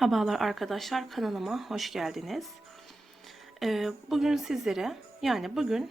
Merhabalar arkadaşlar kanalıma hoş geldiniz. Ee, bugün sizlere yani bugün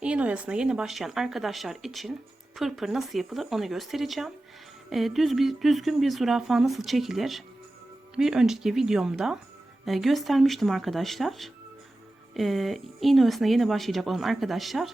iğne oyasına yeni başlayan arkadaşlar için pırpır nasıl yapılır onu göstereceğim. Ee, düz bir düzgün bir zürafa nasıl çekilir? Bir önceki videomda e, göstermiştim arkadaşlar. Ee, iğne oyasına yeni başlayacak olan arkadaşlar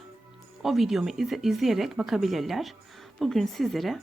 o videomu izle, izleyerek bakabilirler. Bugün sizlere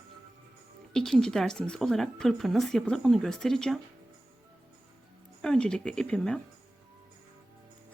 ikinci dersimiz olarak pırpır nasıl yapılır onu göstereceğim. Öncelikle ipimi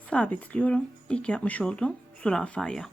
sabitliyorum. İlk yapmış olduğum zürafaya.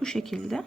Bu şekilde.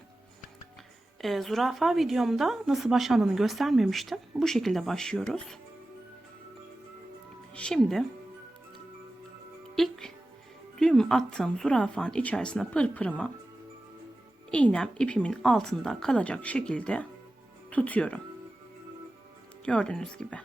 E, zürafa videomda nasıl başlandığını göstermemiştim. Bu şekilde başlıyoruz. Şimdi ilk düğüm attığım zürafanın içerisine pırpırımı iğnem ipimin altında kalacak şekilde tutuyorum. Gördüğünüz gibi.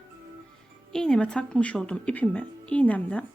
İğneme takmış olduğum ipimi iğnemden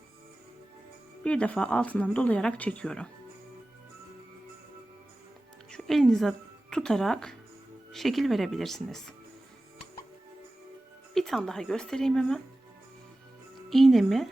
bir defa altından dolayarak çekiyorum. Şu elinize tutarak şekil verebilirsiniz. Bir tane daha göstereyim hemen. İğnemi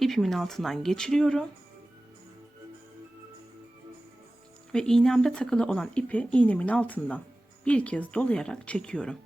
ipimin altından geçiriyorum. Ve iğnemde takılı olan ipi iğnemin altından bir kez dolayarak çekiyorum.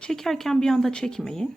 Çekerken bir anda çekmeyin.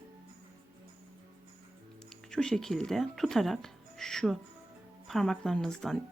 Şu şekilde tutarak şu parmaklarınızdan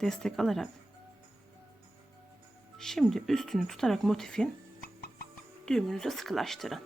destek alarak şimdi üstünü tutarak motifin düğümünüzü sıkılaştırın.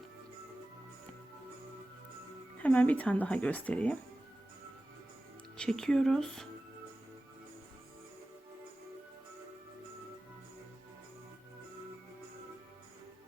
Hemen bir tane daha göstereyim. Çekiyoruz.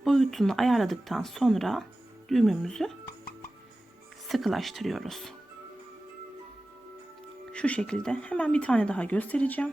Boyutunu ayarladıktan sonra düğümümüzü sıkılaştırıyoruz. Şu şekilde hemen bir tane daha göstereceğim.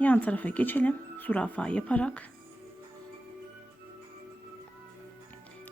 Yan tarafa geçelim. Zürafa yaparak.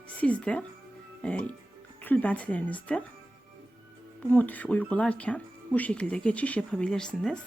Siz de e, tülbentlerinizde bu motifi uygularken bu şekilde geçiş yapabilirsiniz.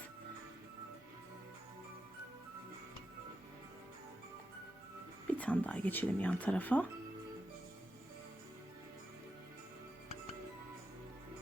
Tane daha geçelim yan tarafa.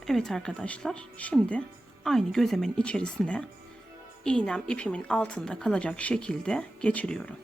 Evet arkadaşlar şimdi aynı gözlemenin içerisine iğnem ipimin altında kalacak şekilde geçiriyorum.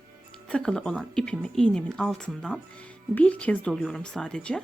Takılı olan ipimi iğnemin altından bir kez doluyorum sadece.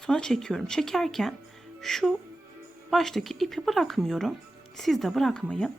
Sonra çekiyorum. Çekerken şu baştaki ipi bırakmıyorum. Siz de bırakmayın.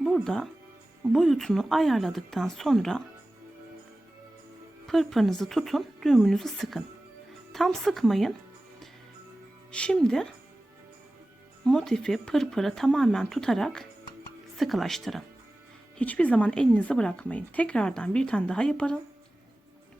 Burada boyutunu ayarladıktan sonra pırpırınızı tutun, düğümünüzü sıkın. Tam sıkmayın. Şimdi motifi pırpırı tamamen tutarak sıkılaştırın. Hiçbir zaman elinizi bırakmayın. Tekrardan bir tane daha yaparım.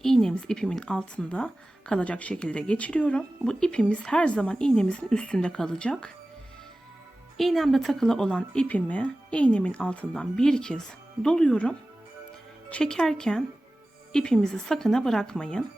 İğnemiz ipimin altında kalacak şekilde geçiriyorum. Bu ipimiz her zaman iğnemizin üstünde kalacak. İğnemde takılı olan ipimi iğnemin altından bir kez doluyorum. Çekerken ipimizi sakına bırakmayın.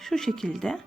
Şu şekilde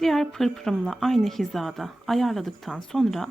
diğer pırpırımla aynı hizada ayarladıktan sonra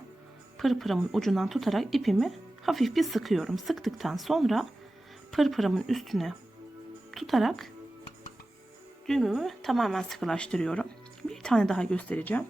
pırpırımın ucundan tutarak ipimi hafif bir sıkıyorum. Sıktıktan sonra pırpırımın üstüne tutarak düğümümü tamamen sıkılaştırıyorum. Bir tane daha göstereceğim.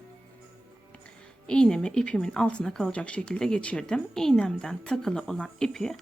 İğnemi ipimin altına kalacak şekilde geçirdim. İğnemden takılı olan ipi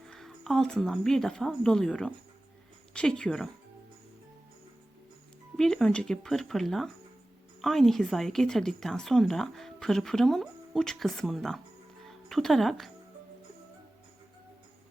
altından bir defa doluyorum. Çekiyorum. Bir önceki pırpırla aynı hizaya getirdikten sonra pırpırımın uç kısmından tutarak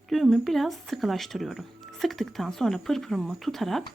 düğümü biraz sıkılaştırıyorum. Sıktıktan sonra pırpırımı tutarak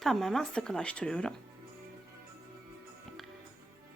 tamamen sıkılaştırıyorum.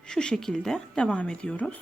Şu şekilde devam ediyoruz.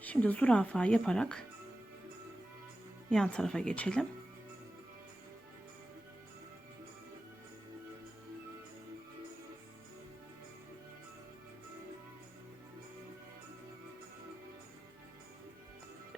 Şimdi zürafa yaparak yan tarafa geçelim.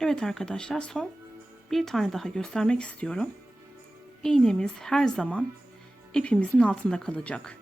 Evet arkadaşlar son bir tane daha göstermek istiyorum. İğnemiz her zaman ipimizin altında kalacak.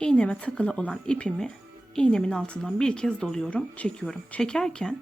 İğneme takılı olan ipimi iğnemin altından bir kez doluyorum, çekiyorum. Çekerken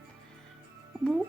bu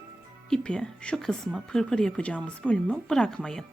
ipi şu kısmı pırpır yapacağımız bölümü bırakmayın.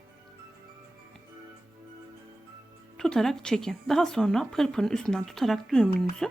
Tutarak çekin. Daha sonra pırpırın üstünden tutarak düğümünüzü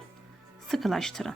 sıkılaştırın.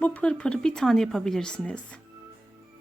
Bu pırpırı bir tane yapabilirsiniz.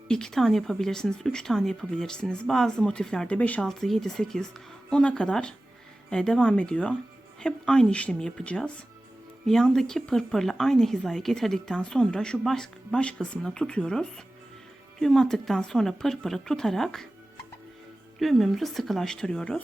2 tane yapabilirsiniz, 3 tane yapabilirsiniz. Bazı motiflerde 5, 6, 7, 8, 10'a kadar e, devam ediyor. Hep aynı işlemi yapacağız. Yandaki pırpırla aynı hizaya getirdikten sonra şu baş, baş kısmına tutuyoruz. Düğüm attıktan sonra pırpırı tutarak düğümümüzü sıkılaştırıyoruz.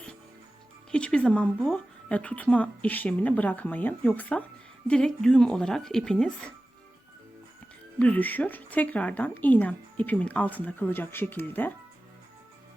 Hiçbir zaman bu e, tutma işlemini bırakmayın. Yoksa direkt düğüm olarak ipiniz büzüşür. Tekrardan iğnem ipimin altında kalacak şekilde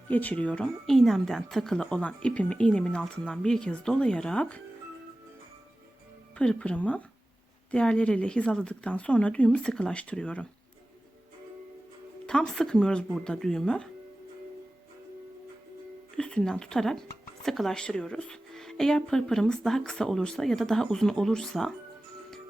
geçiriyorum. İğnemden takılı olan ipimi iğnemin altından bir kez dolayarak pırpırımı diğerleriyle hizaladıktan sonra düğümü sıkılaştırıyorum. Tam sıkmıyoruz burada düğümü. Üstünden tutarak sıkılaştırıyoruz. Eğer pırpırımız daha kısa olursa ya da daha uzun olursa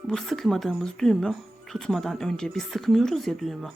bu sıkmadığımız düğümü tutmadan önce biz sıkmıyoruz ya düğümü.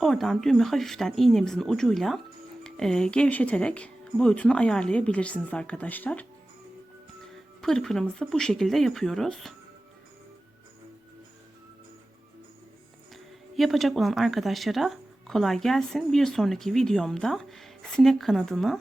Oradan düğümü hafiften iğnemizin ucuyla e, gevşeterek boyutunu ayarlayabilirsiniz arkadaşlar. Pırpırımızı bu şekilde yapıyoruz. Yapacak olan arkadaşlara kolay gelsin. Bir sonraki videomda sinek kanadını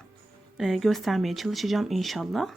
e, göstermeye çalışacağım inşallah.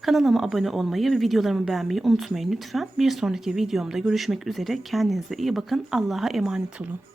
Kanalıma abone olmayı ve videolarımı beğenmeyi unutmayın lütfen. Bir sonraki videomda görüşmek üzere. Kendinize iyi bakın. Allah'a emanet olun.